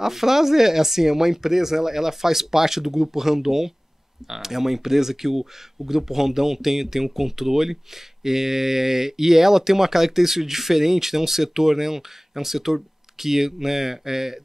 A frase é assim, é uma empresa, ela, ela faz parte do grupo Randon. Ah. É uma empresa que o, o grupo Rondon tem, tem um controle é, e ela tem uma característica diferente, né? Um setor, né? Um, é um setor que, né? É,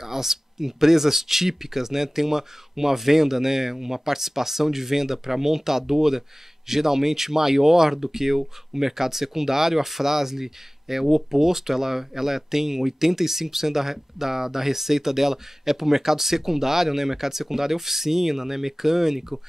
as empresas típicas, né? Tem uma, uma venda, né? Uma participação de venda para montadora geralmente maior do que o, o mercado secundário. A Frasle é o oposto, ela, ela tem 85% da, da, da receita dela é para o mercado secundário, né? Mercado secundário é oficina, né? Mecânico.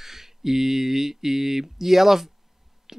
E, e, e ela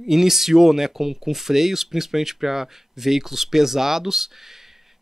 iniciou né, com, com freios, principalmente para veículos pesados.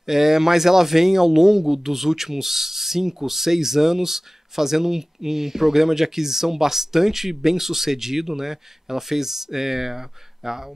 É, mas ela vem ao longo dos últimos 5, 6 anos fazendo um, um, programa de aquisição bastante bem sucedido, né? Ela fez é,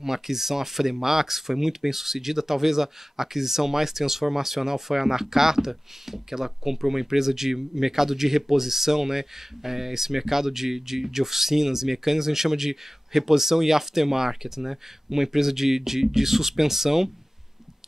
uma aquisição a Fremax, foi muito bem sucedida. Talvez a aquisição mais transformacional foi a Nakata, que ela comprou uma empresa de mercado de reposição, né? É, esse mercado de, de, de, oficinas e mecânicas a gente chama de reposição e aftermarket, né? Uma empresa de, de, de suspensão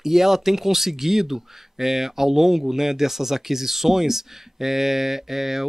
e ela tem conseguido, é, ao longo né, dessas aquisições, é, é,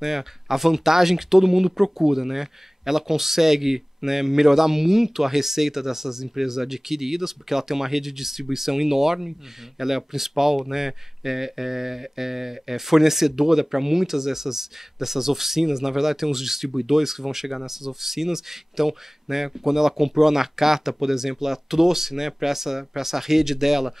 né, a vantagem que todo mundo procura. Né? Ela consegue né, melhorar muito a receita dessas empresas adquiridas, porque ela tem uma rede de distribuição enorme, uhum. ela é a principal né, é, é, é, é fornecedora para muitas dessas, dessas oficinas. Na verdade, tem uns distribuidores que vão chegar nessas oficinas. Então, né, quando ela comprou a Nakata, por exemplo, ela trouxe né, para essa, essa rede dela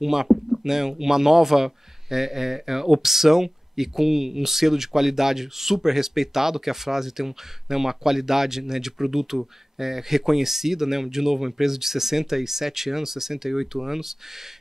uma, né, uma nova é, é, opção e com um selo de qualidade super respeitado, que a frase tem um, né, uma qualidade né, de produto é, reconhecida, né, de novo, uma empresa de 67 anos, 68 anos,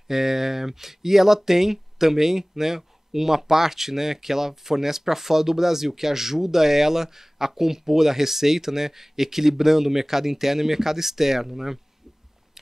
é, e ela tem também né, uma parte né, que ela fornece para fora do Brasil, que ajuda ela a compor a receita, né, equilibrando o mercado interno e o mercado externo. Né.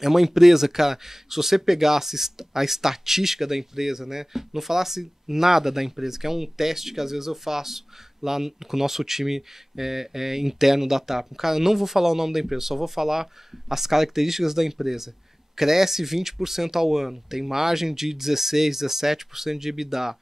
É uma empresa, cara, se você pegasse a estatística da empresa, né, não falasse nada da empresa, que é um teste que às vezes eu faço lá com o nosso time é, é, interno da TAP. Cara, eu não vou falar o nome da empresa, só vou falar as características da empresa. Cresce 20% ao ano, tem margem de 16, 17% de EBITDA.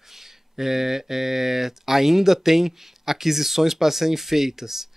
É, é, ainda tem aquisições para serem feitas.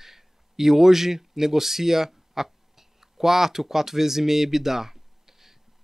E hoje negocia 4, 4 vezes e meia EBITDA.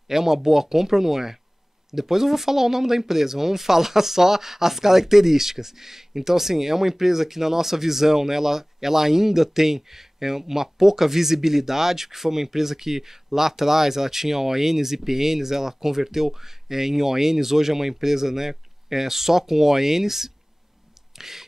É uma boa compra ou não é? Depois eu vou falar o nome da empresa, vamos falar só as características. Então, assim, é uma empresa que, na nossa visão, né, ela, ela ainda tem é, uma pouca visibilidade, que foi uma empresa que lá atrás ela tinha ONs e PNs, ela converteu é, em ONs, hoje é uma empresa né, é, só com ONs,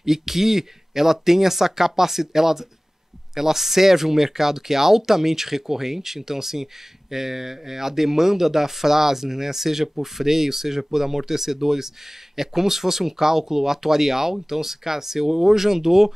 e que ela tem essa capacidade, ela ela serve um mercado que é altamente recorrente, então assim é, é, a demanda da frase, né, seja por freio, seja por amortecedores, é como se fosse um cálculo atuarial. Então, se cara, você hoje andou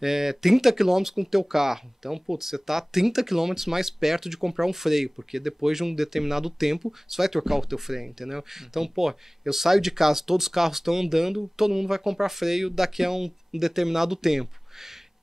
é, 30 km com o teu carro, então putz, você está 30 km mais perto de comprar um freio, porque depois de um determinado tempo você vai trocar o teu freio, entendeu? Uhum. Então, pô, eu saio de casa, todos os carros estão andando, todo mundo vai comprar freio daqui a um, um determinado tempo.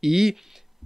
E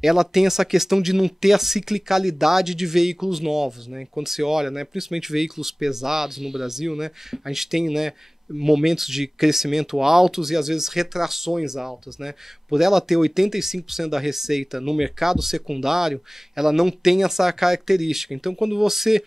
ela tem essa questão de não ter a ciclicalidade de veículos novos, né? Quando você olha, né, principalmente veículos pesados no Brasil, né, a gente tem, né, momentos de crescimento altos e às vezes retrações altas, né? Por ela ter 85% da receita no mercado secundário, ela não tem essa característica. Então, quando você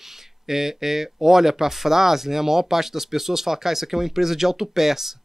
é, é, olha para a frase, né, a maior parte das pessoas fala, cara, isso aqui é uma empresa de autopeça.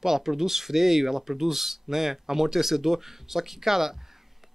Pô, ela produz freio, ela produz né, amortecedor. Só que, cara,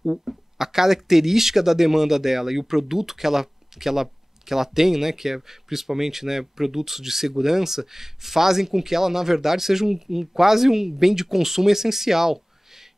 o, a característica da demanda dela e o produto que ela, que ela, que ela tem, né, que é principalmente né, produtos de segurança, fazem com que ela, na verdade, seja um, um quase um bem de consumo essencial.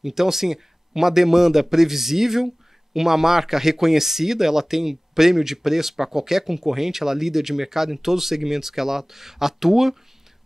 Então, assim, uma demanda previsível, uma marca reconhecida, ela tem prêmio de preço para qualquer concorrente, ela é líder de mercado em todos os segmentos que ela atua,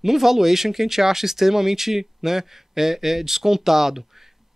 num valuation que a gente acha extremamente né, é, é descontado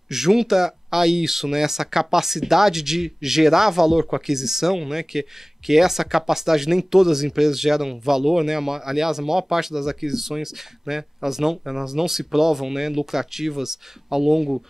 junta a isso, né, essa capacidade de gerar valor com aquisição, né, que, que essa capacidade nem todas as empresas geram valor, né, aliás, a maior parte das aquisições, né, elas não, elas não se provam, né, lucrativas ao longo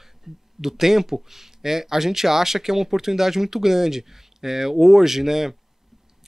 do tempo, é, a gente acha que é uma oportunidade muito grande. É, hoje, né,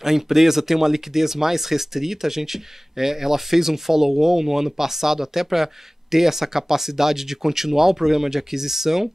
a empresa tem uma liquidez mais restrita, a gente, é, ela fez um follow-on no ano passado até para ter essa capacidade de continuar o programa de aquisição.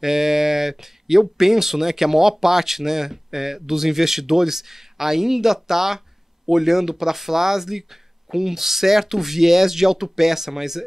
É, e eu penso né, que a maior parte né, é, dos investidores ainda está olhando para a Flasli com um certo viés de autopeça, mas é,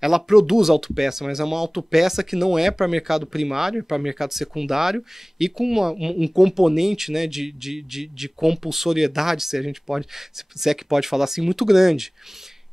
ela produz autopeça, mas é uma autopeça que não é para mercado primário, é para mercado secundário e com uma, um, um, componente né, de, de, de, de, compulsoriedade, se a gente pode, se é que pode falar assim, muito grande.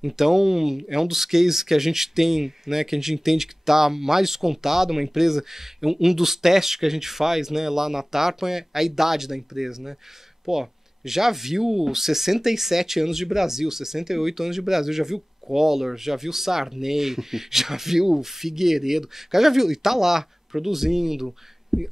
Então, é um dos cases que a gente tem, né, que a gente entende que está mais contado, uma empresa, um, um, dos testes que a gente faz, né, lá na Tarpa é a idade da empresa, né? Pô, já viu 67 anos de Brasil, 68 anos de Brasil, já viu Collor, já viu Sarney, já viu Figueiredo, o cara já viu, e tá lá, produzindo,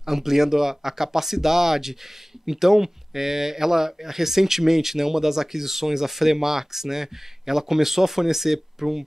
ampliando a, a capacidade. Então, é, ela recentemente, né, uma das aquisições, a Fremax, né, ela começou a fornecer para um,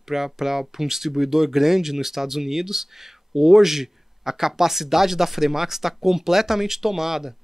um distribuidor grande nos Estados Unidos. Hoje, a capacidade da Fremax está completamente tomada,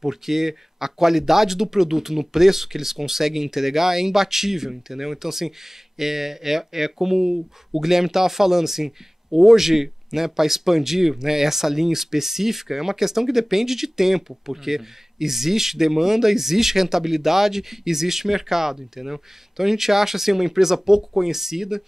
porque a qualidade do produto no preço que eles conseguem entregar é imbatível, entendeu? Então, assim, é, é, é como o Guilherme estava falando, assim, hoje né, para expandir né, essa linha específica é uma questão que depende de tempo, porque uhum. existe demanda, existe rentabilidade, existe mercado, entendeu? Então a gente acha assim uma empresa pouco conhecida,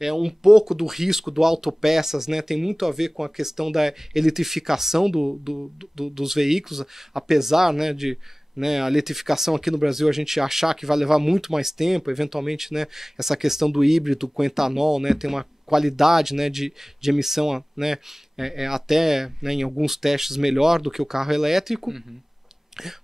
é um pouco do risco do autopeças, né, tem muito a ver com a questão da eletrificação do, do, do, dos veículos, apesar né, de né, a eletrificação aqui no Brasil a gente achar que vai levar muito mais tempo, eventualmente, né, essa questão do híbrido com etanol, né, tem uma qualidade né, de, de emissão né, é, é até né, em alguns testes melhor do que o carro elétrico. Uhum.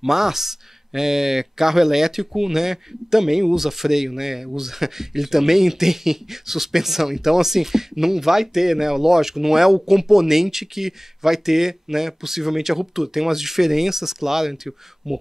Mas é, carro elétrico, né, também usa freio, né, usa, ele Sim. também tem suspensão. Então, assim, não vai ter, né, lógico, não é o componente que vai ter, né, possivelmente a ruptura. Tem umas diferenças, claro, entre um,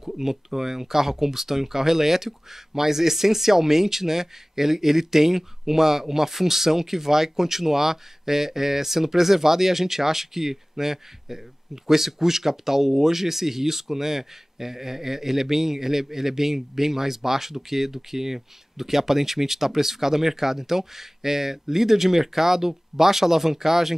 é, um carro a combustão e um carro elétrico, mas essencialmente, né, ele, ele tem uma, uma função que vai continuar é, é, sendo preservada e a gente acha que, né, é, com esse custo de capital hoje, esse risco, né, é, é, é, ele é bem, ele é, ele é bem, bem mais baixo do que, do que, do que aparentemente está precificado a mercado. Então, é, líder de mercado, baixa alavancagem,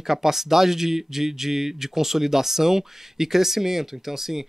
capacidade de, de, de, de consolidação e crescimento. Então, assim,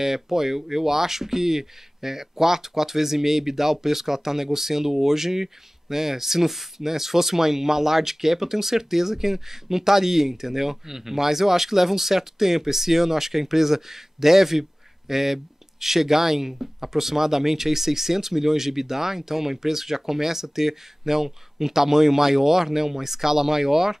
pô, eu, eu acho que é, quatro, quatro vezes e meio dá o preço que ela está negociando hoje. Né, se, não, né, se fosse uma, uma large cap, eu tenho certeza que não estaria, entendeu? Uhum. Mas eu acho que leva um certo tempo. Esse ano, eu acho que a empresa deve é, chegar em aproximadamente aí 600 milhões de EBITDA, então uma empresa que já começa a ter né, um, um tamanho maior, né, uma escala maior,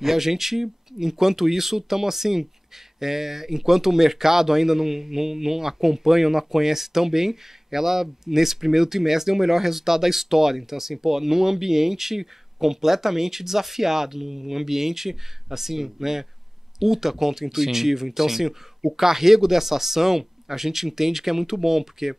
e a gente, enquanto isso, estamos assim, é, enquanto o mercado ainda não, não, não acompanha ou não conhece tão bem, ela, nesse primeiro trimestre, deu o melhor resultado da história. Então, assim, pô, num ambiente completamente desafiado, num ambiente, assim, né, ultra contra-intuitivo. Então, sim. assim, o carrego dessa ação a gente entende que é muito bom, porque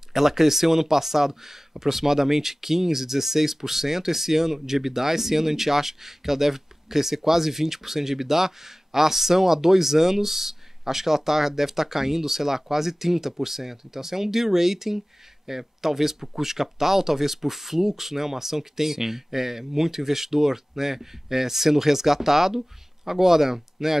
ela cresceu ano passado aproximadamente 15, 16% esse ano de EBITDA. Esse ano a gente acha que ela deve crescer quase 20% de EBITDA. A ação há dois anos, acho que ela tá, deve estar tá caindo, sei lá, quase 30%. Então, assim, é um de-rating, é, talvez por custo de capital, talvez por fluxo, né? Uma ação que tem é, muito investidor né, é, sendo resgatado. Agora, né, a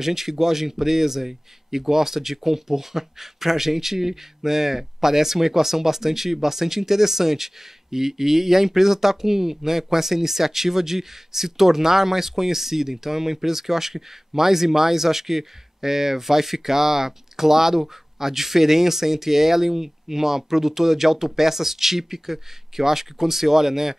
gente que gosta de empresa e, e gosta de compor, para a gente né, parece uma equação bastante, bastante interessante. E, e, e a empresa está com, né, com essa iniciativa de se tornar mais conhecida. Então é uma empresa que eu acho que mais e mais acho que é, vai ficar claro a diferença entre ela e um, uma produtora de autopeças típica, que eu acho que quando você olha, né,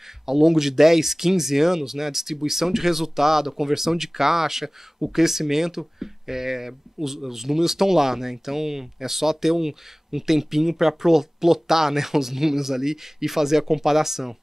ao longo de 10, 15 anos, né, a distribuição de resultado, a conversão de caixa, o crescimento, é, os, os, números estão lá, né, então é só ter um, um tempinho para plotar, né, os números ali e fazer a comparação.